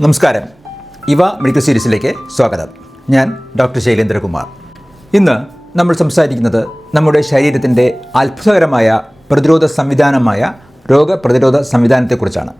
നമസ്കാരം. ഇവ മെഡിക്കൽ സീരീസിലേക്ക് സ്വാഗതം. ഞാൻ ഡോക്ടർ ശൈലേന്ദ്രകുമാർ. ഇന്ന് നമ്മൾ സംസാരിക്കുന്നത് നമ്മുടെ ശരീരത്തിന്റെ അത്ഭുതകരമായ പ്രതിരോധ സംവിധാനമായ രോഗപ്രതിരോധ സംവിധാനത്തെക്കുറിച്ചാണ്.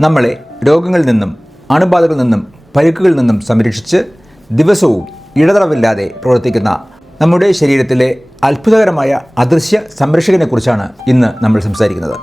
നമ്മളെ രോഗങ്ങളിൽ നിന്നും അണുബാധകളിൽ നിന്നും പരുക്കുകളിൽ നിന്നും സംരക്ഷിച്ച് ദിവസവും ഇടതടവില്ലാതെ പ്രവർത്തിക്കുന്ന നമ്മുടെ ശരീരത്തിലെ അത്ഭുതകരമായ അദൃശ്യ സംരക്ഷകനെക്കുറിച്ചാണ് ഇന്ന് നമ്മൾ സംസാരിക്കുന്നത്.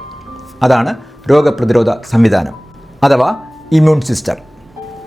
അതാണ് രോഗപ്രതിരോധ സംവിധാനം. അഥവാ ഇമ്മ്യൂൺ സിസ്റ്റം.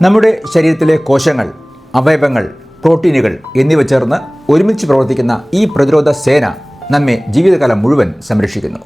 നമ്മുടെ ശരീരത്തിലെ കോശങ്ങൾ അവയവങ്ങൾ പ്രോട്ടീനുകൾ എന്നിവ ചേർന്ന് ഒരുമിച്ച് പ്രവർത്തിക്കുന്ന ഈ പ്രതിരോധ സേന നമ്മെ ജീവിതകാലം മുഴുവൻ സംരക്ഷിക്കുന്നു.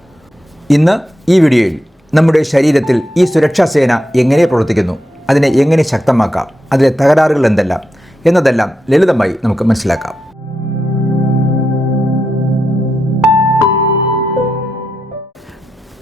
ഇന്ന് ഈ വീഡിയോയിൽ നമ്മുടെ ശരീരത്തിൽ ഈ സുരക്ഷാ സേന എങ്ങനെ പ്രവർത്തിക്കുന്നു അതിനെ എങ്ങനെ ശക്തമാക്കാം അതിലെ തകരാറുകൾ എന്തെല്ലാം എന്നതെല്ലാം ലളിതമായി നമുക്ക് മനസ്സിലാക്കാം.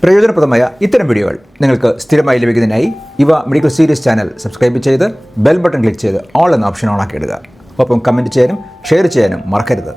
പ്രയോജനപ്രദമായ ഇത്തരം വീഡിയോകൾ നിങ്ങൾക്ക് സ്ഥിരമായി ലഭിക്കുന്നതിനായി ഇവ മെഡിക്കൽ സീരീസ് ചാനൽ സബ്സ്ക്രൈബ് ചെയ്ത് ബെൽ ബട്ടൺ ക്ലിക്ക് ചെയ്ത് ഓൾ എന്ന ഓപ്ഷൻ ആക്കി ഇടുക ഒപ്പം കമന്റ് ചെയ്യാനും ഷെയർ ചെയ്യാനും മറക്കരുത്.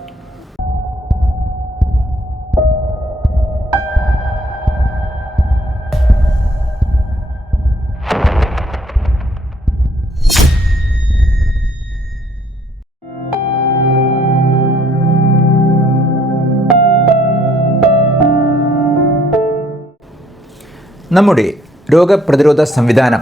നമ്മുടെ രോഗപ്രതിരോധ സംവിധാനം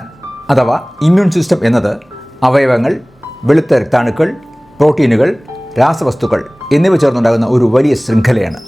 അഥവാ ഇമ്മ്യൂൺ സിസ്റ്റം എന്നത് അവയവങ്ങൾ വെളുത്ത രക്താണുക്കൾ പ്രോട്ടീനുകൾ രാസവസ്തുക്കൾ എന്നിവ ചേർന്നുണ്ടാകുന്ന ഒരു വലിയ ശൃംഖലയാണ്.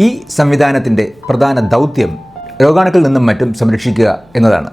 ഈ സംവിധാനത്തിന്റെ പ്രധാന ദൗത്യം രോഗാണുക്കളിൽ നിന്നും മറ്റും സംരക്ഷിക്കുക എന്നതാണ്.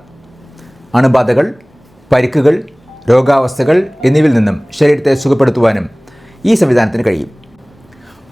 അണുബാധകൾ പരിക്കുകൾ രോഗാവസ്ഥകൾ എന്നിവയിൽ നിന്നും ശരീരത്തെ സുഖപ്പെടുത്തുവാനും ഈ സംവിധാനത്തിന് കഴിയും.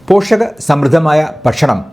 പോഷക സമൃദ്ധമായ ഭക്ഷണം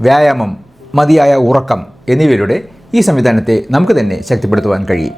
വ്യായാമം മതിയായ ഉറക്കം എന്നിവയിലൂടെ ഈ സംവിധാനത്തെ നമുക്ക് തന്നെ ശക്തിപ്പെടുത്തുവാൻ കഴിയും.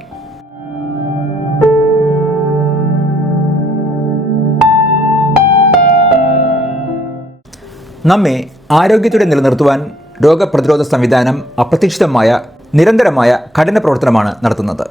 നമ്മെ ആരോഗ്യത്തോടെ നിലനിർത്തുവാൻ രോഗപ്രതിരോധ സംവിധാനം അപ്രതീക്ഷിതമായ നിരന്തരമായ കഠിന പ്രവർത്തനമാണ് നടത്തുന്നത്.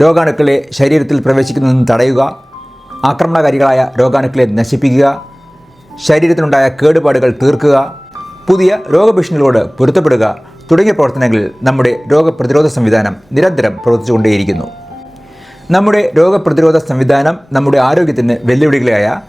രോഗാണുക്കളെ ശരീരത്തിൽ പ്രവേശിക്കുന്നതെന്ന് തടയുക ആക്രമണകാരികളായ രോഗാണുക്കളെ നശിപ്പിക്കുക ശരീരത്തിനുണ്ടായ കേടുപാടുകൾ തീർക്കുക പുതിയ രോഗഭീഷണികളോട് പൊരുത്തപ്പെടുക തുടങ്ങിയ പ്രവർത്തനങ്ങളിൽ നമ്മുടെ രോഗപ്രതിരോധ സംവിധാനം നിരന്തരം പ്രവർത്തിച്ചുകൊണ്ടേയിരിക്കുന്നു. നമ്മുടെ രോഗപ്രതിരോധ സംവിധാനം നമ്മുടെ ആരോഗ്യത്തിന് വെല്ലുവിളികളായ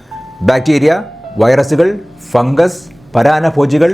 ബാക്ടീരിയ വൈറസുകൾ ഫംഗസ് പരാനഭോജികൾ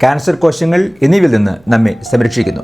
ക്യാൻസർ കോശങ്ങൾ എന്നിവയിൽ നിന്ന് നമ്മെ സംരക്ഷിക്കുന്നു.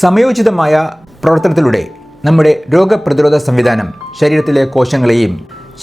സമയോചിതമായ പ്രവർത്തനത്തിലൂടെ നമ്മുടെ രോഗപ്രതിരോധ സംവിധാനം ശരീരത്തിലെ കോശങ്ങളെയും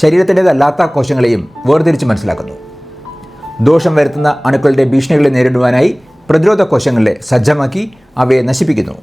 ശരീരത്തിന്റെതല്ലാത്ത കോശങ്ങളെയും വേർതിരിച്ച് മനസ്സിലാക്കുന്നു. ദോഷം വരുത്തുന്ന അണുക്കളുടെ ഭീഷണികളെ നേരിടുവാനായി പ്രതിരോധ കോശങ്ങളെ സജ്ജമാക്കി അവയെ നശിപ്പിക്കുന്നു.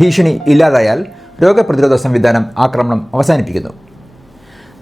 ഭീഷണി ഇല്ലാതായാൽ രോഗപ്രതിരോധ സംവിധാനം ആക്രമണം അവസാനിപ്പിക്കുന്നു.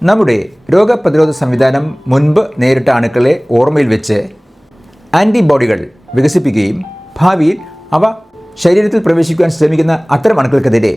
നമ്മുടെ രോഗപ്രതിരോധ സംവിധാനം മുൻപ് നേരിട്ട അണുക്കളെ ഓർമ്മയിൽ വെച്ച് ആന്റിബോഡികൾ വികസിപ്പിക്കുകയും ഭാവിയിൽ അവ ശരീരത്തിൽ പ്രവേശിക്കുവാൻ ശ്രമിക്കുന്ന അത്തരം അണുക്കൾക്കെതിരെ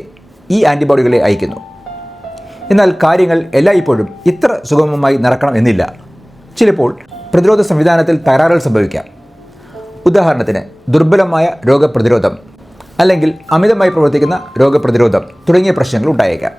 ഈ ആന്റിബോഡികളെ അയക്കുന്നു. എന്നാൽ കാര്യങ്ങൾ എല്ലായ്പ്പോഴും ഇത്ര സുഗമമായി നടക്കണം എന്നില്ല. ചിലപ്പോൾ പ്രതിരോധ സംവിധാനത്തിൽ തകരാറുകൾ സംഭവിക്കാം. ഉദാഹരണത്തിന് ദുർബലമായ രോഗപ്രതിരോധം അല്ലെങ്കിൽ അമിതമായി പ്രവർത്തിക്കുന്ന രോഗപ്രതിരോധം തുടങ്ങിയ പ്രശ്നങ്ങൾ ഉണ്ടായേക്കാം.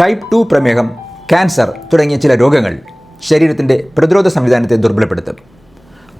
ടൈപ്പ് ടു പ്രമേഹം ക്യാൻസർ തുടങ്ങിയ ചില രോഗങ്ങൾ ശരീരത്തിന്റെ പ്രതിരോധ സംവിധാനത്തെ ദുർബലപ്പെടുത്തും.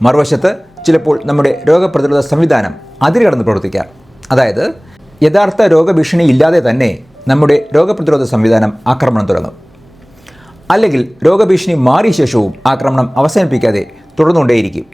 മറുവശത്ത് ചിലപ്പോൾ നമ്മുടെ രോഗപ്രതിരോധ സംവിധാനം അതിരുകടന്ന് പ്രവർത്തിക്കാം. അതായത് യഥാർത്ഥ രോഗഭീഷണി ഇല്ലാതെ തന്നെ നമ്മുടെ രോഗപ്രതിരോധ സംവിധാനം ആക്രമണം തുടങ്ങും. അല്ലെങ്കിൽ രോഗഭീഷണി മാറിയ ശേഷവും ആക്രമണം അവസാനിപ്പിക്കാതെ തുടർന്നുകൊണ്ടേയിരിക്കും.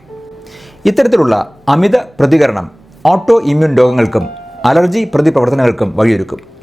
ഇത്തരത്തിലുള്ള അമിത പ്രതികരണം ഓട്ടോ ഇമ്മ്യൂൺ രോഗങ്ങൾക്കും അലർജി പ്രതിപ്രവർത്തനങ്ങൾക്കും വഴിയൊരുക്കും.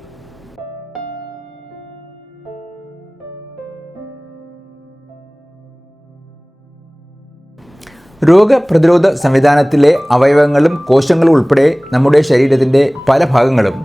രോഗപ്രതിരോധ സംവിധാനത്തിലെ അവയവങ്ങളും കോശങ്ങളും ഉൾപ്പെടെ നമ്മുടെ ശരീരത്തിന്റെ പല ഭാഗങ്ങളും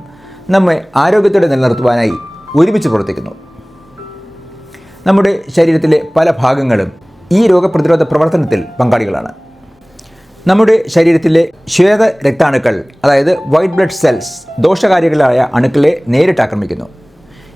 നമ്മെ ആരോഗ്യത്തോടെ നിലനിർത്തുവാനായി ഒരുമിച്ച് പ്രവർത്തിക്കുന്നു. നമ്മുടെ ശരീരത്തിലെ പല ഭാഗങ്ങളും ഈ രോഗപ്രതിരോധ പ്രവർത്തനത്തിൽ പങ്കാളികളാണ്. നമ്മുടെ ശരീരത്തിലെ ശ്വേത രക്താണുക്കൾ അതായത് വൈറ്റ് ബ്ലഡ് സെൽസ് ദോഷകാരികളായ അണുക്കളെ നേരിട്ട് ആക്രമിക്കുന്നു.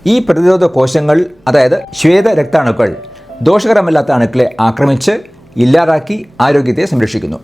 ഈ പ്രതിരോധ കോശങ്ങൾ അതായത് ശ്വേത രക്താണുക്കൾ ദോഷകരമല്ലാത്ത അണുക്കളെ ആക്രമിച്ച് ഇല്ലാതാക്കി ആരോഗ്യത്തെ സംരക്ഷിക്കുന്നു.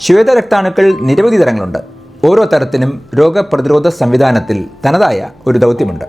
ശ്വേത രക്താണുക്കൾ നിരവധി തരങ്ങളുണ്ട്. ഓരോ തരത്തിനും രോഗപ്രതിരോധ സംവിധാനത്തിൽ തനതായ ഒരു ദൗത്യമുണ്ട്.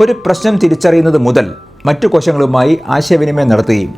ഒരു പ്രശ്നം തിരിച്ചറിയുന്നത് മുതൽ മറ്റു കോശങ്ങളുമായി ആശയവിനിമയം നടത്തുകയും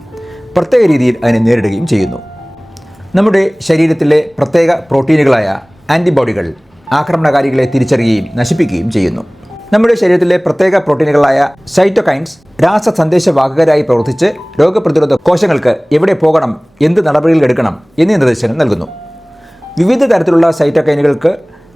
പ്രത്യേക രീതിയിൽ അതിനെ നേരിടുകയും ചെയ്യുന്നു. നമ്മുടെ ശരീരത്തിലെ പ്രത്യേക പ്രോട്ടീനുകളായ ആന്റിബോഡികൾ ആക്രമണകാരികളെ തിരിച്ചറിയുകയും നശിപ്പിക്കുകയും ചെയ്യുന്നു. നമ്മുടെ ശരീരത്തിലെ പ്രത്യേക പ്രോട്ടീനുകളായ സൈറ്റോകൈൻസ് രാസ സന്ദേശവാഹകരായി പ്രവർത്തിച്ച് രോഗപ്രതിരോധ കോശങ്ങൾക്ക് എവിടെ പോകണം എന്ത് നടപടികൾ എടുക്കണം എന്നീ നിർദ്ദേശങ്ങൾ നൽകുന്നു. വിവിധ തരത്തിലുള്ള സൈറ്റോകൈനുകൾക്ക്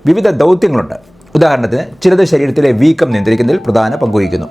വിവിധ ദൗത്യങ്ങളുണ്ട്. ഉദാഹരണത്തിന് ചിലത് ശരീരത്തിലെ വീക്കം നിയന്ത്രിക്കുന്നതിൽ പ്രധാന പങ്കുവഹിക്കുന്നു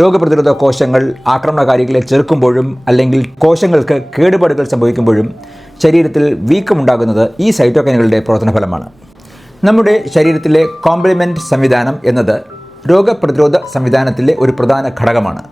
രോഗപ്രതിരോധ കോശങ്ങൾ ആക്രമണകാരികളെ ചെറുക്കുമ്പോഴും അല്ലെങ്കിൽ കോശങ്ങൾക്ക് കേടുപാടുകൾ സംഭവിക്കുമ്പോഴും ശരീരത്തിൽ വീക്കമുണ്ടാകുന്നത് ഈ സൈറ്റോകൈനുകളുടെ പ്രവർത്തന ഫലമാണ് നമ്മുടെ ശരീരത്തിലെ കോംപ്ലിമെന്റ് സംവിധാനം എന്നത് രോഗപ്രതിരോധ സംവിധാനത്തിലെ ഒരു പ്രധാന ഘടകമാണ്.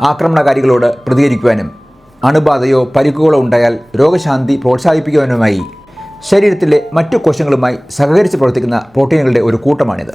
ആക്രമണകാരികളോട് പ്രതികരിക്കുവാനും അണുബാധയോ പരിക്കുകളോ ഉണ്ടായാൽ രോഗശാന്തി പ്രോത്സാഹിപ്പിക്കുവാനുമായി ശരീരത്തിലെ മറ്റു കോശങ്ങളുമായി സഹകരിച്ച് പ്രവർത്തിക്കുന്ന പ്രോട്ടീനുകളുടെ ഒരു കൂട്ടമാണിത്.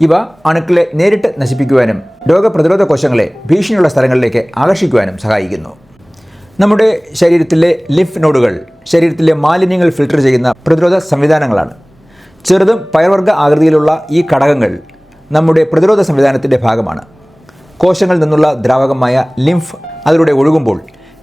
ഇവ അണുക്കളെ നേരിട്ട് നശിപ്പിക്കുവാനും രോഗപ്രതിരോധ കോശങ്ങളെ ഭീഷണിയുള്ള സ്ഥലങ്ങളിലേക്ക് ആകർഷിക്കുവാനും സഹായിക്കുന്നു. നമ്മുടെ ശരീരത്തിലെ ലിഫ് നോഡുകൾ ശരീരത്തിലെ മാലിന്യങ്ങൾ ഫിൽട്ടർ ചെയ്യുന്ന പ്രതിരോധ സംവിധാനങ്ങളാണ്. ചെറുതും പയർവർഗ ആകൃതിയിലുള്ള ഈ ഘടകങ്ങൾ നമ്മുടെ പ്രതിരോധ സംവിധാനത്തിന്റെ ഭാഗമാണ്. കോശങ്ങളിൽ നിന്നുള്ള ദ്രാവകമായ ലിംഫ് അതിലൂടെ ഒഴുകുമ്പോൾ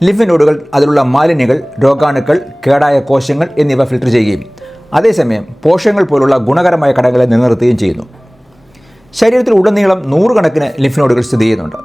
ലിംഫ് നോഡുകൾ അതിലുള്ള മാലിന്യങ്ങൾ രോഗാണുക്കൾ കേടായ കോശങ്ങൾ എന്നിവ ഫിൽട്ടർ ചെയ്യുകയും അതേസമയം പോഷകങ്ങൾ പോലുള്ള ഗുണകരമായ ഘടകങ്ങളെ നിലനിർത്തുകയും ചെയ്യുന്നു. ശരീരത്തിൽ ഉടനീളം നൂറുകണക്കിന് ലിംഫ് നോഡുകൾ സ്ഥിതി ചെയ്യുന്നുണ്ട്.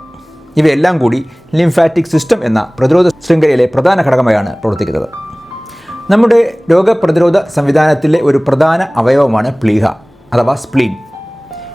ഇവയെല്ലാം കൂടി ലിംഫാറ്റിക് സിസ്റ്റം എന്ന പ്രതിരോധ ശൃംഖലയിലെ പ്രധാന ഘടകമായാണ് പ്രവർത്തിക്കുന്നത്. നമ്മുടെ രോഗപ്രതിരോധ സംവിധാനത്തിലെ ഒരു പ്രധാന അവയവമാണ് പ്ലീഹ അഥവാ സ്പ്ലീൻ.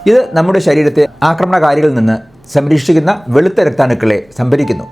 ഇത് നമ്മുടെ ശരീരത്തെ ആക്രമണകാരികളിൽ നിന്ന് സംരക്ഷിക്കുന്ന വെളുത്ത രക്താണുക്കളെ സംഭരിക്കുന്നു.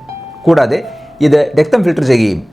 കൂടാതെ ഇത് രക്തം ഫിൽട്ടർ ചെയ്യുകയും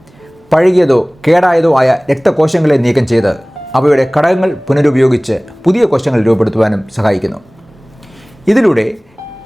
പഴകിയതോ കേടായതോ ആയ രക്തകോശങ്ങളെ നീക്കം ചെയ്ത് അവയുടെ ഘടകങ്ങൾ പുനരുപയോഗിച്ച് പുതിയ കോശങ്ങൾ രൂപപ്പെടുത്തുവാനും സഹായിക്കുന്നു. ഇതിലൂടെ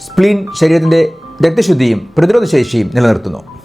സ്പ്ലീൻ ശരീരത്തിന്റെ രക്തശുദ്ധിയും പ്രതിരോധശേഷിയും നിലനിർത്തുന്നു.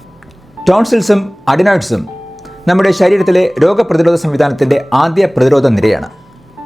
ടോൺസിൽസും അഡിനോയിഡ്സും നമ്മുടെ ശരീരത്തിലെ രോഗപ്രതിരോധ സംവിധാനത്തിന്റെ ആദ്യ പ്രതിരോധ നിരയാണ്.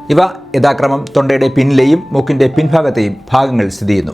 ഇവ യഥാക്രമം തൊണ്ടയുടെ പിന്നിലെയും മൂക്കിന്റെ പിൻഭാഗത്തെയും ഭാഗങ്ങൾ സ്ഥിതി ചെയ്യുന്നു.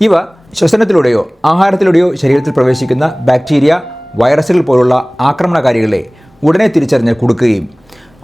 ഇവ ശ്വസനത്തിലൂടെയോ ആഹാരത്തിലൂടെയോ ശരീരത്തിൽ പ്രവേശിക്കുന്ന ബാക്ടീരിയ വൈറസുകൾ പോലുള്ള ആക്രമണകാരികളെ ഉടനെ തിരിച്ചറിഞ്ഞ് കൊടുക്കുകയും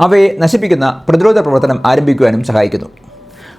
അവയെ നശിപ്പിക്കുന്ന പ്രതിരോധ പ്രവർത്തനം ആരംഭിക്കുവാനും സഹായിക്കുന്നു.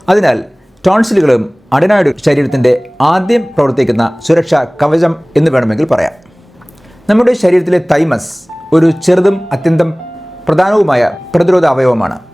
അതിനാൽ ടോൺസിലുകളും അഡിനോയിഡ് ശരീരത്തിന്റെ ആദ്യം പ്രവർത്തിക്കുന്ന സുരക്ഷാ കവചം എന്ന് വേണമെങ്കിൽ പറയാം. നമ്മുടെ ശരീരത്തിലെ തൈമസ് ഒരു ചെറുതും അത്യന്തം പ്രധാനവുമായ പ്രതിരോധ അവയവമാണ്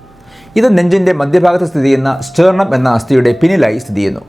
ഇത് നെഞ്ചിന്റെ മധ്യഭാഗത്ത് സ്ഥിതി ചെയ്യുന്ന സ്റ്റേർണം എന്ന അസ്ഥിയുടെ പിന്നിലായി സ്ഥിതി ചെയ്യുന്നു.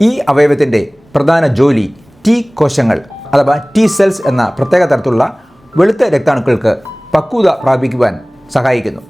ഈ അവയവത്തിന്റെ പ്രധാന ജോലി ടി കോശങ്ങൾ അഥവാ ടി സെൽസ് എന്ന പ്രത്യേക തരത്തിലുള്ള വെളുത്ത രക്താണുക്കൾക്ക് പക്വത പ്രാപിക്കുവാൻ സഹായിക്കുന്നു.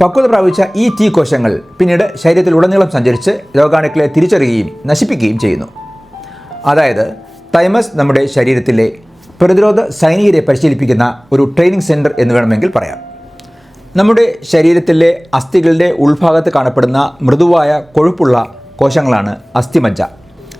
പക്വത പ്രാപിച്ച ഈ ടി കോശങ്ങൾ പിന്നീട് ശരീരത്തിലുടനീളം സഞ്ചരിച്ച് രോഗാണുക്കളെ തിരിച്ചറിയുകയും നശിപ്പിക്കുകയും ചെയ്യുന്നു. അതായത് തൈമസ് നമ്മുടെ ശരീരത്തിലെ പ്രതിരോധ സൈനികരെ പരിശീലിപ്പിക്കുന്ന ഒരു ട്രെയിനിങ് സെന്റർ എന്ന് വേണമെങ്കിൽ പറയാം. നമ്മുടെ ശരീരത്തിലെ അസ്ഥികളുടെ ഉൾഭാഗത്ത് കാണപ്പെടുന്ന മൃദുവായ കൊഴുപ്പുള്ള കോശങ്ങളാണ് അസ്ഥിമജ്ജ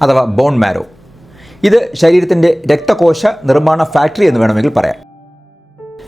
അഥവാ ബോൺ മാരോ ഇത് ശരീരത്തിന്റെ രക്തകോശ നിർമ്മാണ ഫാക്ടറി എന്ന് വേണമെങ്കിൽ പറയാം.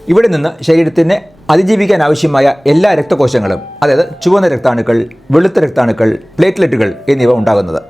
ഇവിടെ നിന്ന് ശരീരത്തിന് അതിജീവിക്കാൻ ആവശ്യമായ എല്ലാ രക്തകോശങ്ങളും അതായത് ചുവന്ന രക്താണുക്കൾ വെളുത്ത രക്താണുക്കൾ പ്ലേറ്റ്ലെറ്റുകൾ എന്നിവ ഉണ്ടാകുന്നത്.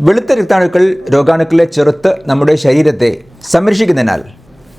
വെളുത്ത രക്താണുക്കൾ രോഗാണുക്കളെ ചെറുത്ത് നമ്മുടെ ശരീരത്തെ സംരക്ഷിക്കുന്നതിനാൽ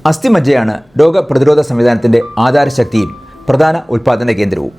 അസ്ഥിമജ്ജയാണ് രോഗപ്രതിരോധ സംവിധാനത്തിന്റെ ആധാരശക്തിയും പ്രധാന ഉൽപ്പാദന കേന്ദ്രവും.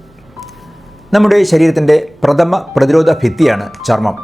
നമ്മുടെ ശരീരത്തിന്റെ പ്രഥമ പ്രതിരോധ ഭിത്തിയാണ് ചർമ്മം.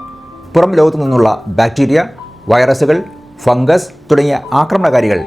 പുറം ലോകത്തു നിന്നുള്ള ബാക്ടീരിയ വൈറസുകൾ ഫംഗസ് തുടങ്ങിയ ആക്രമണകാരികൾ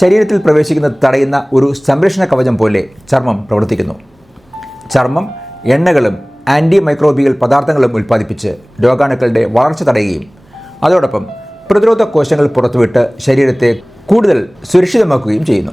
ശരീരത്തിൽ പ്രവേശിക്കുന്നത് തടയുന്ന ഒരു സംരക്ഷണ കവചം പോലെ ചർമ്മം പ്രവർത്തിക്കുന്നു. ചർമ്മം എണ്ണകളും ആന്റി മൈക്രോബിയൽ പദാർത്ഥങ്ങളും ഉൽപ്പാദിപ്പിച്ച് രോഗാണുക്കളുടെ വളർച്ച തടയുകയും അതോടൊപ്പം പ്രതിരോധ കോശങ്ങൾ പുറത്തുവിട്ട് ശരീരത്തെ കൂടുതൽ സുരക്ഷിതമാക്കുകയും ചെയ്യുന്നു.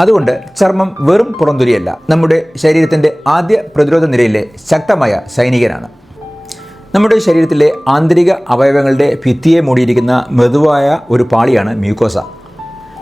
അതുകൊണ്ട് ചർമ്മം വെറും പുറംതുരിയല്ല നമ്മുടെ ശരീരത്തിന്റെ ആദ്യ പ്രതിരോധ നിരയിലെ ശക്തമായ സൈനികനാണ്. നമ്മുടെ ശരീരത്തിലെ ആന്തരിക അവയവങ്ങളുടെ ഭിത്തിയെ മൂടിയിരിക്കുന്ന മൃദുവായ ഒരു പാളിയാണ് മ്യൂക്കോസ.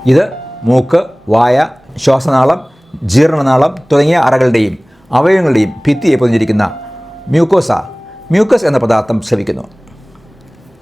ഇത് മൂക്ക് വായ ശ്വാസനാളം ജീർണനാളം തുടങ്ങിയ അറകളുടെയും അവയവങ്ങളുടെയും ഭിത്തിയെ പൊതിഞ്ഞിരിക്കുന്ന മ്യൂക്കോസ മ്യൂക്കസ് എന്ന പദാർത്ഥം ശ്രവിക്കുന്നു.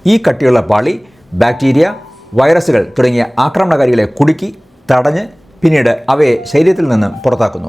ഈ കട്ടിയുള്ള പാളി ബാക്ടീരിയ വൈറസുകൾ തുടങ്ങിയ ആക്രമണകാരികളെ കുടുക്കി തടഞ്ഞ് പിന്നീട് അവയെ ശരീരത്തിൽ നിന്ന് പുറത്താക്കുന്നു.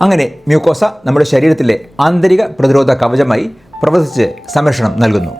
അങ്ങനെ മ്യൂക്കോസ നമ്മുടെ ശരീരത്തിലെ ആന്തരിക പ്രതിരോധ കവചമായി പ്രവർത്തിച്ച് സംരക്ഷണം നൽകുന്നു.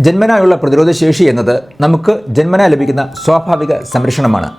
ജന്മനായുള്ള പ്രതിരോധ ശേഷി എന്നത് നമുക്ക് ജന്മനാ ലഭിക്കുന്ന സ്വാഭാവിക സംരക്ഷണമാണ്.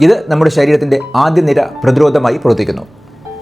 ഇത് നമ്മുടെ ശരീരത്തിന്റെ ആദ്യ നിര പ്രതിരോധമായി പ്രവർത്തിക്കുന്നു.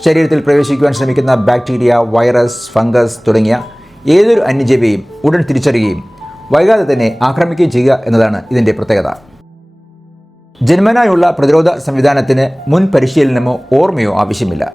ശരീരത്തിൽ പ്രവേശിക്കുവാൻ ശ്രമിക്കുന്ന ബാക്ടീരിയ വൈറസ് ഫംഗസ് തുടങ്ങിയ ഏതൊരു അന്യജീവിയെയും ഉടൻ തിരിച്ചറിയുകയും വൈകാതെ തന്നെ ആക്രമിക്കുകയും ചെയ്യുക എന്നതാണ് ഇതിന്റെ പ്രത്യേകത. ജന്മനായുള്ള പ്രതിരോധ സംവിധാനത്തിന് മുൻ പരിശീലനമോ ഓർമ്മയോ ആവശ്യമില്ല.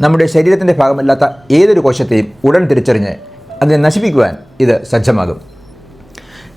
നമ്മുടെ ശരീരത്തിന്റെ ഭാഗമല്ലാത്ത ഏതൊരു കോശത്തെയും ഉടൻ തിരിച്ചറിഞ്ഞ് അതിനെ നശിപ്പിക്കുവാൻ ഇത് സജ്ജമാകും.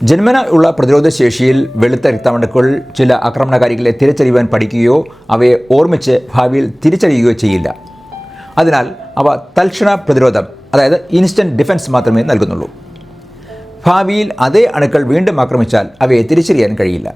ജന്മന ഉള്ള പ്രതിരോധ ശേഷിയിൽ വെളുത്ത രക്തമണുക്കൾ ചില ആക്രമണകാരികളെ തിരിച്ചറിയുവാൻ പഠിക്കുകയോ അവയെ ഓർമ്മിച്ച് ഭാവിയിൽ തിരിച്ചറിയുകയോ ചെയ്യില്ല. അതിനാൽ അവ തൽക്ഷണ പ്രതിരോധം അതായത് ഇൻസ്റ്റന്റ് ഡിഫൻസ് മാത്രമേ നൽകുന്നുള്ളൂ. ഭാവിയിൽ അതേ അണുക്കൾ വീണ്ടും ആക്രമിച്ചാൽ അവയെ തിരിച്ചറിയാൻ കഴിയില്ല.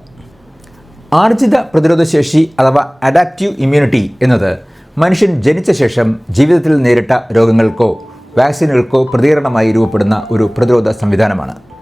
ആർജിത പ്രതിരോധശേഷി അഥവാ അഡാപ്റ്റീവ് ഇമ്മ്യൂണിറ്റി എന്നത് മനുഷ്യൻ ജനിച്ച ശേഷം ജീവിതത്തിൽ നേരിട്ട രോഗങ്ങൾക്കോ വാക്സിനുകൾക്കോ പ്രതികരണമായി രൂപപ്പെടുന്ന ഒരു പ്രതിരോധ സംവിധാനമാണ്.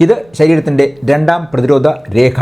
ഇത് ശരീരത്തിന്റെ രണ്ടാം പ്രതിരോധ രേഖ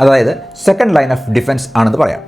അതായത് സെക്കൻഡ് ലൈൻ ഓഫ് ഡിഫൻസ് ആണെന്ന് പറയാം.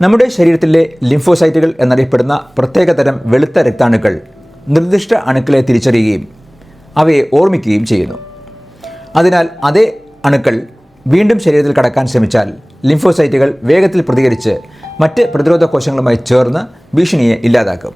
നമ്മുടെ ശരീരത്തിലെ ലിംഫോസൈറ്റുകൾ എന്നറിയപ്പെടുന്ന പ്രത്യേകതരം വെളുത്ത രക്താണുക്കൾ നിർദ്ദിഷ്ട അണുക്കളെ തിരിച്ചറിയുകയും അവയെ ഓർമ്മിക്കുകയും ചെയ്യുന്നു. അതിനാൽ അതേ അണുക്കൾ വീണ്ടും ശരീരത്തിൽ കടക്കാൻ ശ്രമിച്ചാൽ ലിംഫോസൈറ്റുകൾ വേഗത്തിൽ പ്രതികരിച്ച് മറ്റ് പ്രതിരോധ കോശങ്ങളുമായി ചേർന്ന് ഭീഷണിയെ ഇല്ലാതാക്കും.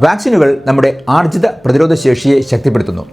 വാക്സിനുകൾ നമ്മുടെ ആർജിത പ്രതിരോധ ശേഷിയെ ശക്തിപ്പെടുത്തുന്നു.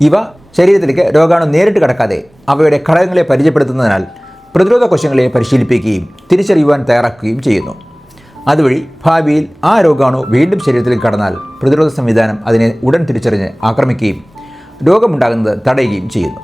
ഇവ ശരീരത്തിലേക്ക് രോഗാണു നേരിട്ട് കടക്കാതെ അവയുടെ ഘടകങ്ങളെ പരിചയപ്പെടുത്തുന്നതിനാൽ പ്രതിരോധ കോശങ്ങളെ പരിശീലിപ്പിക്കുകയും തിരിച്ചറിയുവാൻ തയ്യാറാക്കുകയും ചെയ്യുന്നു. അതുവഴി ഭാവിയിൽ ആ രോഗാണു വീണ്ടും ശരീരത്തിലേക്ക് കടന്നാൽ പ്രതിരോധ സംവിധാനം അതിനെ ഉടൻ തിരിച്ചറിഞ്ഞ് ആക്രമിക്കുകയും രോഗമുണ്ടാകുന്നത് തടയുകയും ചെയ്യുന്നു.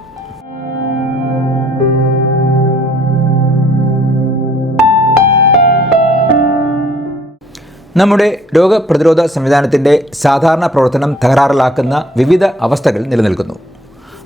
നമ്മുടെ രോഗപ്രതിരോധ സംവിധാനത്തിന്റെ സാധാരണ പ്രവർത്തനം തകരാറിലാക്കുന്ന വിവിധ അവസ്ഥകൾ നിലനിൽക്കുന്നു.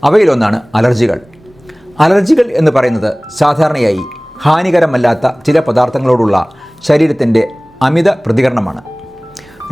അവയിലൊന്നാണ് അലർജികൾ. അലർജികൾ എന്ന് പറയുന്നത് സാധാരണയായി ഹാനികരമല്ലാത്ത ചില പദാർത്ഥങ്ങളോടുള്ള ശരീരത്തിന്റെ അമിത പ്രതികരണമാണ്.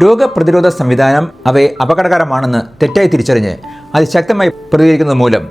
രോഗപ്രതിരോധ സംവിധാനം അവയെ അപകടകരമാണെന്ന് തെറ്റായി തിരിച്ചറിഞ്ഞ് അതിശക്തമായി പ്രതികരിക്കുന്നത് മൂലം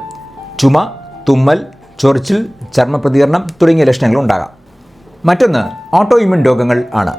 ചുമ തുമ്മൽ ചൊറിച്ചിൽ ചർമ്മ പ്രതികരണം തുടങ്ങിയ ലക്ഷണങ്ങൾ ഉണ്ടാകാം. മറ്റൊന്ന് ഓട്ടോ ഇമ്യൂൺ രോഗങ്ങൾ ആണ്.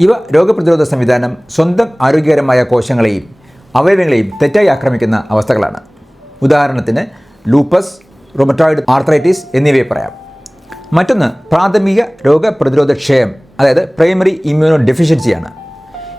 ഇവ രോഗപ്രതിരോധ സംവിധാനം സ്വന്തം ആരോഗ്യകരമായ കോശങ്ങളെയും അവയവങ്ങളെയും തെറ്റായി ആക്രമിക്കുന്ന അവസ്ഥകളാണ്. ഉദാഹരണത്തിന് ലൂപ്പസ് റൊമറ്റോയിഡ് ആർത്രൈറ്റിസ് എന്നിവയെ പറയാം. മറ്റൊന്ന് പ്രാഥമിക രോഗപ്രതിരോധ ക്ഷയം അതായത് പ്രൈമറി ഇമ്മ്യൂണോ ഡെഫിഷ്യൻസിയാണ്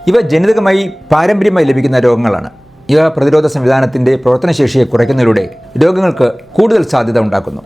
ഇവ ജനിതകമായി പാരമ്പര്യമായി ലഭിക്കുന്ന രോഗങ്ങളാണ്. ഇവ പ്രതിരോധ സംവിധാനത്തിന്റെ പ്രവർത്തനശേഷിയെ കുറയ്ക്കുന്നതിലൂടെ രോഗങ്ങൾക്ക് കൂടുതൽ സാധ്യത ഉണ്ടാക്കുന്നു.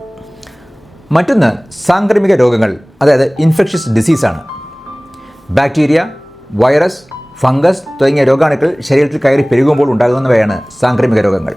മറ്റൊന്ന് സാംക്രമിക രോഗങ്ങൾ അതായത് ഇൻഫെക്ഷ്യസ് ഡിസീസാണ് ബാക്ടീരിയ വൈറസ് ഫംഗസ് തുടങ്ങിയ രോഗാണുക്കൾ ശരീരത്തിൽ കയറി പെരുകുമ്പോൾ ഉണ്ടാകുന്നവയാണ് സാംക്രമിക രോഗങ്ങൾ.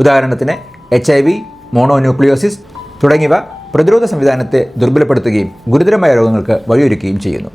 ഉദാഹരണത്തിന് എച്ച് ഐ വി മോണോന്യൂക്ലിയോസിസ് തുടങ്ങിയവ പ്രതിരോധ സംവിധാനത്തെ ദുർബലപ്പെടുത്തുകയും ഗുരുതരമായ രോഗങ്ങൾക്ക് വഴിയൊരുക്കുകയും ചെയ്യുന്നു.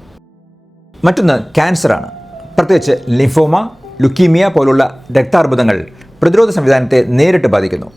മറ്റൊന്ന് ക്യാൻസറാണ്. പ്രത്യേകിച്ച് ലിംഫോമ ലുക്കീമിയ പോലുള്ള രക്താർബുദങ്ങൾ പ്രതിരോധ സംവിധാനത്തെ നേരിട്ട് ബാധിക്കുന്നു.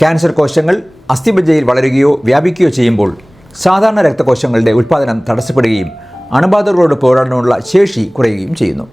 ക്യാൻസർ കോശങ്ങൾ അസ്ഥിമജ്ജയിൽ വളരുകയോ വ്യാപിക്കുകയോ ചെയ്യുമ്പോൾ സാധാരണ രക്തകോശങ്ങളുടെ ഉൽപ്പാദനം തടസ്സപ്പെടുകയും അണുബാധകളോട് പോരാടാനുള്ള ശേഷി കുറയുകയും ചെയ്യുന്നു.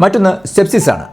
മറ്റൊന്ന് സെപ്സിസ് ആണ്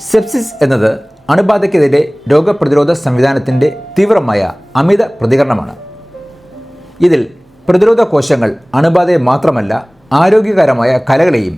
സെപ്സിസ് എന്നത് അണുബാധയ്ക്കെതിരെ രോഗപ്രതിരോധ സംവിധാനത്തിന്റെ തീവ്രമായ അമിത പ്രതികരണമാണ്. ഇതിൽ പ്രതിരോധ കോശങ്ങൾ അണുബാധയെ മാത്രമല്ല ആരോഗ്യകരമായ കലകളെയും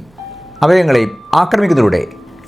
അവയവങ്ങളെയും ആക്രമിക്കുന്നതിലൂടെ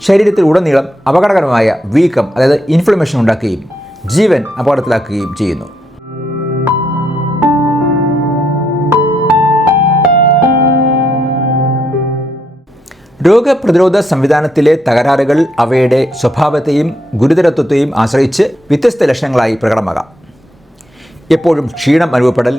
ശരീരത്തിൽ ഉടനീളം അപകടകരമായ വീക്കം അതായത് ഇൻഫ്ലമേഷൻ ഉണ്ടാക്കുകയും ജീവൻ അപകടത്തിലാക്കുകയും ചെയ്യുന്നു. രോഗപ്രതിരോധ സംവിധാനത്തിലെ തകരാറുകൾ അവയുടെ സ്വഭാവത്തെയും ഗുരുതരത്വത്തെയും ആശ്രയിച്ച് വ്യത്യസ്ത ലക്ഷണങ്ങളായി പ്രകടമാകാം. എപ്പോഴും ക്ഷീണം അനുഭവപ്പെടൽ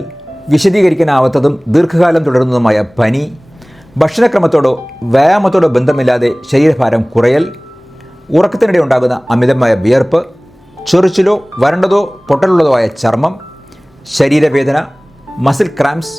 വിശദീകരിക്കാനാവാത്തതും ദീർഘകാലം തുടരുന്നതുമായ പനി ഭക്ഷണക്രമത്തോടോ വ്യായാമത്തോടോ ബന്ധമില്ലാതെ ശരീരഭാരം കുറയൽ ഉറക്കത്തിനിടെ ഉണ്ടാകുന്ന അമിതമായ വിയർപ്പ് ചൊറിച്ചിലോ വരണ്ടതോ പൊട്ടലുള്ളതോ ആയ ചർമ്മം ശരീരവേദന മസിൽ ക്രാംസ്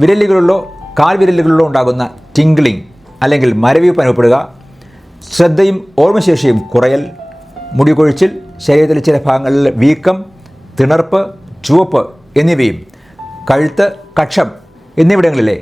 വിരലുകളിലോ കാൽവിരലുകളിലോ ഉണ്ടാകുന്ന ടിംഗ്ലിംഗ് അല്ലെങ്കിൽ മരവിപ്പ് അനുഭവപ്പെടുക ശ്രദ്ധയും ഓർമ്മശേഷിയും കുറയൽ മുടി കൊഴിച്ചിൽ ശരീരത്തിലെ ചില ഭാഗങ്ങളിൽ വീക്കം തിണർപ്പ് ചുവപ്പ് എന്നിവയും കഴുത്ത് കക്ഷം എന്നിവിടങ്ങളിലെ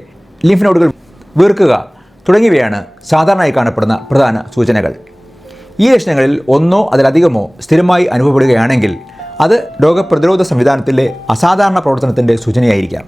ലിംഫ് നോഡുകൾ വീർക്കുക തുടങ്ങിയവയാണ് സാധാരണയായി കാണപ്പെടുന്ന പ്രധാന സൂചനകൾ. ഈ ലക്ഷണങ്ങളിൽ ഒന്നോ അതിലധികമോ സ്ഥിരമായി അനുഭവപ്പെടുകയാണെങ്കിൽ അത് രോഗപ്രതിരോധ സംവിധാനത്തിലെ അസാധാരണ പ്രവർത്തനത്തിന്റെ സൂചനയായിരിക്കാം.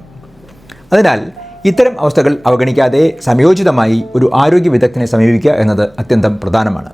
അതിനാൽ ഇത്തരം അവസ്ഥകൾ അവഗണിക്കാതെ സംയോജിതമായി ഒരു ആരോഗ്യ വിദഗ്ധനെ സമീപിക്കുക എന്നത് അത്യന്തം പ്രധാനമാണ്.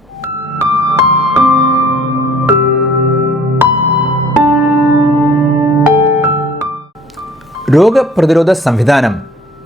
രോഗപ്രതിരോധ സംവിധാനം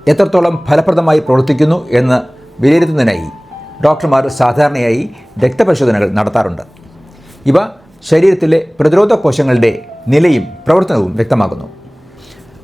എത്രത്തോളം ഫലപ്രദമായി പ്രവർത്തിക്കുന്നു എന്ന് വിലയിരുത്തുന്നതിനായി ഡോക്ടർമാർ സാധാരണയായി രക്തപരിശോധനകൾ നടത്താറുണ്ട്. ഇവ ശരീരത്തിലെ പ്രതിരോധ കോശങ്ങളുടെ നിലയും പ്രവർത്തനവും വ്യക്തമാക്കുന്നു.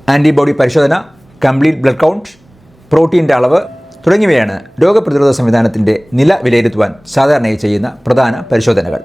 ആന്റിബോഡി പരിശോധന കംപ്ലീറ്റ് ബ്ലഡ് കൗണ്ട് പ്രോട്ടീന്റെ അളവ് തുടങ്ങിയവയാണ് രോഗപ്രതിരോധ സംവിധാനത്തിന്റെ നില വിലയിരുത്തുവാൻ സാധാരണയായി ചെയ്യുന്ന പ്രധാന പരിശോധനകൾ.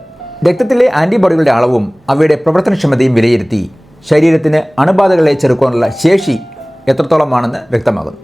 രക്തത്തിലെ ആന്റിബോഡികളുടെ അളവും അവയുടെ പ്രവർത്തനക്ഷമതയും വിലയിരുത്തി ശരീരത്തിന് അണുബാധകളെ ചെറുക്കാനുള്ള ശേഷി എത്രത്തോളമാണെന്ന് വ്യക്തമാകുന്നു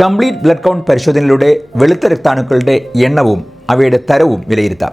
കംപ്ലീറ്റ് ബ്ലഡ് കൗണ്ട് പരിശോധനയിലൂടെ വെളുത്ത രക്താണുക്കളുടെ എണ്ണവും അവയുടെ തരവും വിലയിരുത്താം.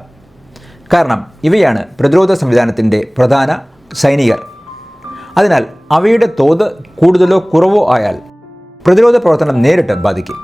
കാരണം ഇവയാണ് പ്രതിരോധ സംവിധാനത്തിന്റെ പ്രധാന സൈനികർ. അതിനാൽ അവയുടെ തോത് കൂടുതലോ കുറവോ ആയാൽ പ്രതിരോധ പ്രവർത്തനം നേരിട്ട് ബാധിക്കും.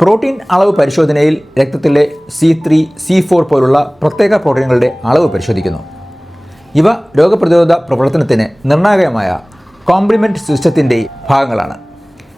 പ്രോട്ടീൻ അളവ് പരിശോധനയിൽ രക്തത്തിലെ സി ത്രീ സി ഫോർ പോലുള്ള പ്രത്യേക പ്രോട്ടീനുകളുടെ അളവ് പരിശോധിക്കുന്നു. ഇവ രോഗപ്രതിരോധ പ്രവർത്തനത്തിന് നിർണായകമായ കോംപ്ലിമെന്റ് സിസ്റ്റത്തിന്റെ ഭാഗങ്ങളാണ്.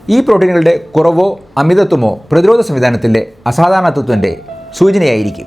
ഈ പ്രോട്ടീനുകളുടെ കുറവോ അമിതത്വമോ പ്രതിരോധ സംവിധാനത്തിന്റെ അസാധാരണത്വത്തിന്റെ സൂചനയായിരിക്കും.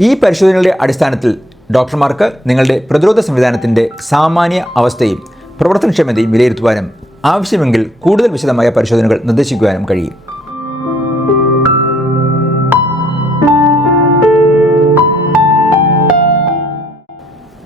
ഈ പരിശോധനകളുടെ അടിസ്ഥാനത്തിൽ ഡോക്ടർമാർക്ക് നിങ്ങളുടെ പ്രതിരോധ സംവിധാനത്തിന്റെ സാമാന്യ അവസ്ഥയും പ്രവർത്തനക്ഷമതയും വിലയിരുത്തുവാനും ആവശ്യമെങ്കിൽ കൂടുതൽ വിശദമായ പരിശോധനകൾ നിർദ്ദേശിക്കുവാനും കഴിയും.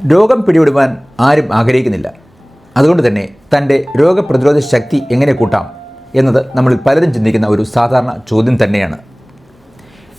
രോഗം പിടിപെടുവാൻ ആരും ആഗ്രഹിക്കുന്നില്ല. അതുകൊണ്ട് തന്നെ തന്റെ രോഗപ്രതിരോധ ശക്തി എങ്ങനെ കൂട്ടാം എന്നത് നമ്മളിൽ പലരും ചിന്തിക്കുന്ന ഒരു സാധാരണ ചോദ്യം തന്നെയാണ്.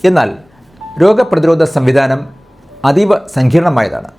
എന്നാൽ രോഗപ്രതിരോധ സംവിധാനം അതീവ സങ്കീർണമായതാണ്.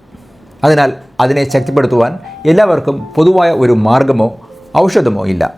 അതിനാൽ അതിനെ ശക്തിപ്പെടുത്തുവാൻ എല്ലാവർക്കും പൊതുവായ ഒരു മാർഗമോ ഔഷധമോ ഇല്ല.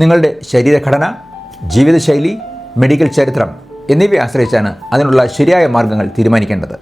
നിങ്ങളുടെ ശരീരഘടന ജീവിതശൈലി മെഡിക്കൽ ചരിത്രം എന്നിവയെ ആശ്രയിച്ചാണ് അതിനുള്ള ശരിയായ മാർഗങ്ങൾ തീരുമാനിക്കേണ്ടത്.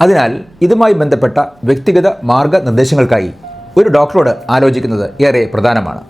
അതിനാൽ ഇതുമായി ബന്ധപ്പെട്ട വ്യക്തിഗത മാർഗനിർദ്ദേശങ്ങൾക്കായി ഒരു ഡോക്ടറോട് ആലോചിക്കുന്നത് ഏറെ പ്രധാനമാണ്.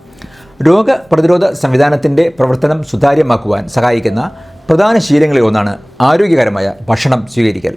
രോഗപ്രതിരോധ സംവിധാനത്തിന്റെ പ്രവർത്തനം സുതാര്യമാക്കുവാൻ സഹായിക്കുന്ന പ്രധാന ശീലങ്ങളിൽ ഒന്നാണ് ആരോഗ്യകരമായ ഭക്ഷണം സ്വീകരിക്കൽ.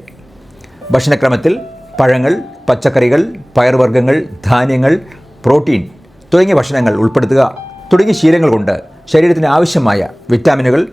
ഭക്ഷണക്രമത്തിൽ പഴങ്ങൾ പച്ചക്കറികൾ പയർവർഗങ്ങൾ ധാന്യങ്ങൾ പ്രോട്ടീൻ തുടങ്ങിയ ഭക്ഷണങ്ങൾ ഉൾപ്പെടുത്തുക. തുടങ്ങിയ ശീലങ്ങൾ കൊണ്ട് ശരീരത്തിന് ആവശ്യമായ വിറ്റാമിനുകൾ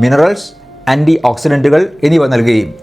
മിനറൽസ് ആന്റി ഓക്സിഡന്റുകൾ എന്നിവ നൽകുകയും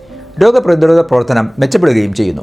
രോഗപ്രതിരോധ പ്രവർത്തനം മെച്ചപ്പെടുകയും ചെയ്യുന്നു.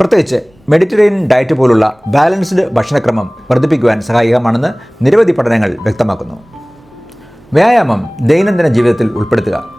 പ്രത്യേകിച്ച് മെഡിറ്ററേനിയൻ ഡയറ്റ് പോലുള്ള ബാലൻസ്ഡ് ഭക്ഷണക്രമം വർദ്ധിപ്പിക്കുവാൻ സഹായകമാണെന്ന് നിരവധി പഠനങ്ങൾ വ്യക്തമാക്കുന്നു. വ്യായാമം ദൈനംദിന ജീവിതത്തിൽ ഉൾപ്പെടുത്തുക.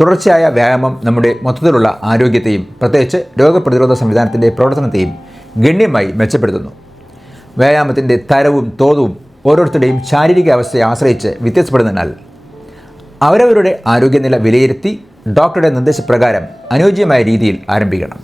തുടർച്ചയായ വ്യായാമം നമ്മുടെ മൊത്തത്തിലുള്ള ആരോഗ്യത്തെയും പ്രത്യേകിച്ച് രോഗപ്രതിരോധ സംവിധാനത്തിന്റെ പ്രവർത്തനത്തെയും ഗണ്യമായി മെച്ചപ്പെടുത്തുന്നു. വ്യായാമത്തിന്റെ തരവും തോതും ഓരോരുത്തരുടെയും ശാരീരിക അവസ്ഥയെ ആശ്രയിച്ച് വ്യത്യാസപ്പെടുന്നതിനാൽ അവരവരുടെ ആരോഗ്യനില വിലയിരുത്തി ഡോക്ടറുടെ നിർദ്ദേശപ്രകാരം അനുയോജ്യമായ രീതിയിൽ ആരംഭിക്കണം.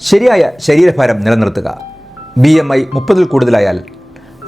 ശരിയായ ശരീരഭാരം നിലനിർത്തുക. ബി എം ഐ മുപ്പതിൽ കൂടുതലായാൽ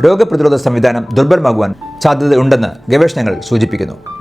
രോഗപ്രതിരോധ സംവിധാനം ദുർബലമാകുവാൻ സാധ്യതയുണ്ടെന്ന് ഗവേഷണങ്ങൾ സൂചിപ്പിക്കുന്നു.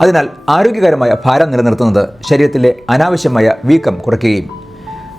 അതിനാൽ ആരോഗ്യകരമായ ഭാരം നിലനിർത്തുന്നത് ശരീരത്തിലെ അനാവശ്യമായ വീക്കം കുറയ്ക്കുകയും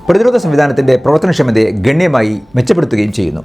പ്രതിരോധ സംവിധാനത്തിന്റെ പ്രവർത്തനക്ഷമതയെ ഗണ്യമായി മെച്ചപ്പെടുത്തുകയും ചെയ്യുന്നു.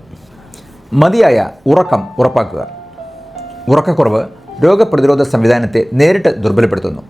മതിയായ ഉറക്കം ഉറപ്പാക്കുക. ഉറക്കക്കുറവ് രോഗപ്രതിരോധ സംവിധാനത്തെ നേരിട്ട് ദുർബലപ്പെടുത്തുന്നു.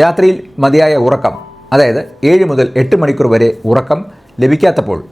രാത്രിയിൽ മതിയായ ഉറക്കം അതായത് ഏഴ് മുതൽ എട്ട് മണിക്കൂർ വരെ ഉറക്കം ലഭിക്കാത്തപ്പോൾ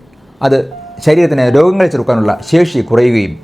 അത് ശരീരത്തിന് രോഗങ്ങളെ ചെറുക്കാനുള്ള ശേഷി കുറയുകയും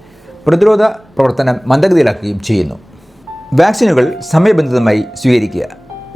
പ്രതിരോധ പ്രവർത്തനം മന്ദഗതിയിലാക്കുകയും ചെയ്യുന്നു. വാക്സിനുകൾ സമയബന്ധിതമായി സ്വീകരിക്കുക.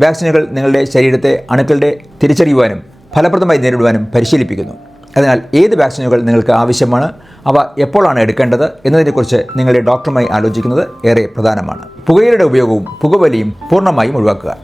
വാക്സിനുകൾ നിങ്ങളുടെ ശരീരത്തെ അണുക്കളുടെ തിരിച്ചറിയുവാനും ഫലപ്രദമായി നേരിടുവാനും പരിശീലിപ്പിക്കുന്നു. അതിനാൽ ഏത് വാക്സിനുകൾ നിങ്ങൾക്ക് ആവശ്യമാണ് അവ എപ്പോഴാണ് എടുക്കേണ്ടത് എന്നതിനെക്കുറിച്ച് നിങ്ങളുടെ ഡോക്ടറുമായി ആലോചിക്കുന്നത് ഏറെ പ്രധാനമാണ്. പുകയിലയുടെ ഉപയോഗവും പുകവലിയും പൂർണമായും ഒഴിവാക്കുക.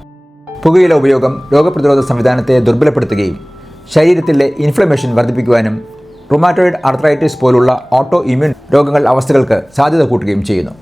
പുകയില ഉപയോഗം രോഗപ്രതിരോധ സംവിധാനത്തെ ദുർബലപ്പെടുത്തുകയും ശരീരത്തിലെ ഇൻഫ്ലമേഷൻ വർദ്ധിപ്പിക്കുവാനും റുമാറ്റോയിഡ് ആർത്രൈറ്റിസ് പോലുള്ള ഓട്ടോ ഇമ്യൂൺ രോഗങ്ങൾ അവസ്ഥകൾക്ക് സാധ്യത കൂട്ടുകയും ചെയ്യുന്നു.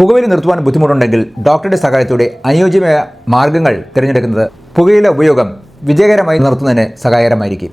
പുകവലി നിർത്തുവാൻ ബുദ്ധിമുട്ടുണ്ടെങ്കിൽ ഡോക്ടറുടെ സഹായത്തോടെ അനുയോജ്യമായ മാർഗങ്ങൾ തിരഞ്ഞെടുക്കുന്നത് പുകയില ഉപയോഗം വിജയകരമായി നിർത്തുന്നതിന് സഹായകരമായിരിക്കും.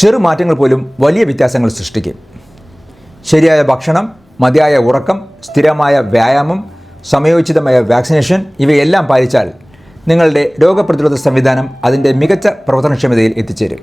ചെറു മാറ്റങ്ങൾ പോലും വലിയ വ്യത്യാസങ്ങൾ സൃഷ്ടിക്കും. ശരിയായ ഭക്ഷണം മതിയായ ഉറക്കം സ്ഥിരമായ വ്യായാമം സമയോചിതമായ വാക്സിനേഷൻ ഇവയെല്ലാം പാലിച്ചാൽ നിങ്ങളുടെ രോഗപ്രതിരോധ സംവിധാനം അതിന്റെ മികച്ച പ്രവർത്തനക്ഷമതയിൽ എത്തിച്ചേരും.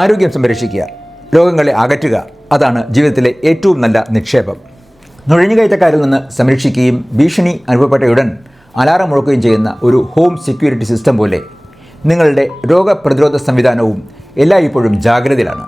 ആരോഗ്യം സംരക്ഷിക്കുക രോഗങ്ങളെ അകറ്റുക അതാണ് ജീവിതത്തിലെ ഏറ്റവും നല്ല നിക്ഷേപം. നുഴഞ്ഞുകയറ്റക്കാരിൽ നിന്ന് സംരക്ഷിക്കുകയും ഭീഷണി അനുഭവപ്പെട്ടയുടൻ അലാറം മുഴക്കുകയും ചെയ്യുന്ന ഒരു ഹോം സെക്യൂരിറ്റി സിസ്റ്റം പോലെ നിങ്ങളുടെ രോഗപ്രതിരോധ സംവിധാനവും എല്ലായ്പ്പോഴും ജാഗ്രതയിലാണ്.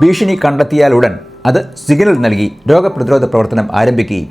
ഭീഷണി കണ്ടെത്തിയാലുടൻ അത് സിഗ്നൽ നൽകി രോഗപ്രതിരോധ പ്രവർത്തനം ആരംഭിക്കുകയും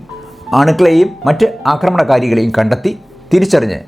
അണുക്കളെയും മറ്റ് ആക്രമണകാരികളെയും കണ്ടെത്തി തിരിച്ചറിഞ്ഞ്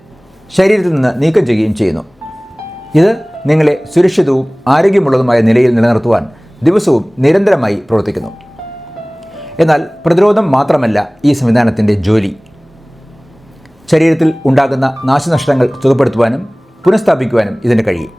ശരീരത്തിൽ നിന്ന് നീക്കം ചെയ്യുകയും ചെയ്യുന്നു. ഇത് നിങ്ങളെ സുരക്ഷിതവും ആരോഗ്യമുള്ളതുമായ നിലയിൽ നിലനിർത്തുവാൻ ദിവസവും നിരന്തരമായി പ്രവർത്തിക്കുന്നു. എന്നാൽ പ്രതിരോധം മാത്രമല്ല ഈ സംവിധാനത്തിന്റെ ജോലി. ശരീരത്തിൽ ഉണ്ടാകുന്ന നാശനഷ്ടങ്ങൾ സുഖപ്പെടുത്തുവാനും പുനഃസ്ഥാപിക്കുവാനും ഇതിന് കഴിയും.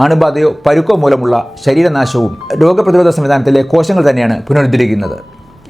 അണുബാധയോ പരുക്കോ മൂലമുള്ള ശരീരനാശവും രോഗപ്രതിരോധ സംവിധാനത്തിലെ കോശങ്ങൾ തന്നെയാണ് പുനരുദ്ധരിക്കുന്നത്.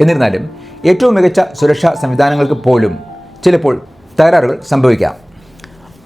എന്നിരുന്നാലും ഏറ്റവും മികച്ച സുരക്ഷാ സംവിധാനങ്ങൾക്ക് പോലും ചിലപ്പോൾ തകരാറുകൾ സംഭവിക്കാം.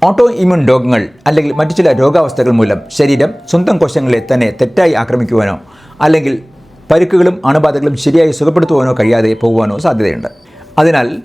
ഓട്ടോ ഇമ്യൂൺ രോഗങ്ങൾ അല്ലെങ്കിൽ മറ്റു ചില രോഗാവസ്ഥകൾ മൂലം ശരീരം സ്വന്തം കോശങ്ങളെ തന്നെ തെറ്റായി ആക്രമിക്കുവാനോ അല്ലെങ്കിൽ പരുക്കുകളും അണുബാധകളും ശരിയായി സുഖപ്പെടുത്തുവാനോ കഴിയാതെ പോകുവാനോ സാധ്യതയുണ്ട്. അതിനാൽ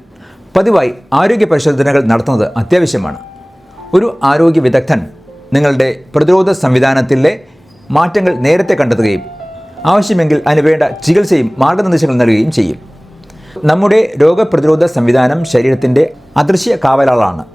പതിവായി ആരോഗ്യ പരിശോധനകൾ നടത്തുന്നത് അത്യാവശ്യമാണ്. ഒരു ആരോഗ്യ വിദഗ്ധൻ നിങ്ങളുടെ പ്രതിരോധ സംവിധാനത്തിലെ മാറ്റങ്ങൾ നേരത്തെ കണ്ടെത്തുകയും ആവശ്യമെങ്കിൽ അതിന് വേണ്ട ചികിത്സയും മാർഗനിർദ്ദേശങ്ങൾ നൽകുകയും ചെയ്യും. നമ്മുടെ രോഗപ്രതിരോധ സംവിധാനം ശരീരത്തിന്റെ അദൃശ്യ കാവലാളാണ്.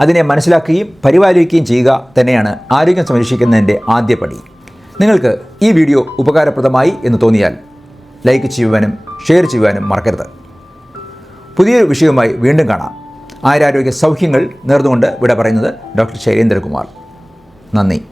അതിനെ മനസ്സിലാക്കുകയും പരിപാലിക്കുകയും ചെയ്യുക തന്നെയാണ് ആരോഗ്യം സംരക്ഷിക്കുന്നതിന്റെ ആദ്യ പടി. നിങ്ങൾക്ക് ഈ വീഡിയോ ഉപകാരപ്രദമായി എന്ന് തോന്നിയാൽ ലൈക്ക് ചെയ്യുവാനും ഷെയർ ചെയ്യുവാനും മറക്കരുത്. പുതിയൊരു വിഷയവുമായി വീണ്ടും കാണാം. ആരാരോഗ്യ സൗഖ്യങ്ങൾ നേർന്നുകൊണ്ട് ഇവിടെ പറയുന്നത് ഡോക്ടർ ശൈലേന്ദ്രകുമാർ. നന്ദി.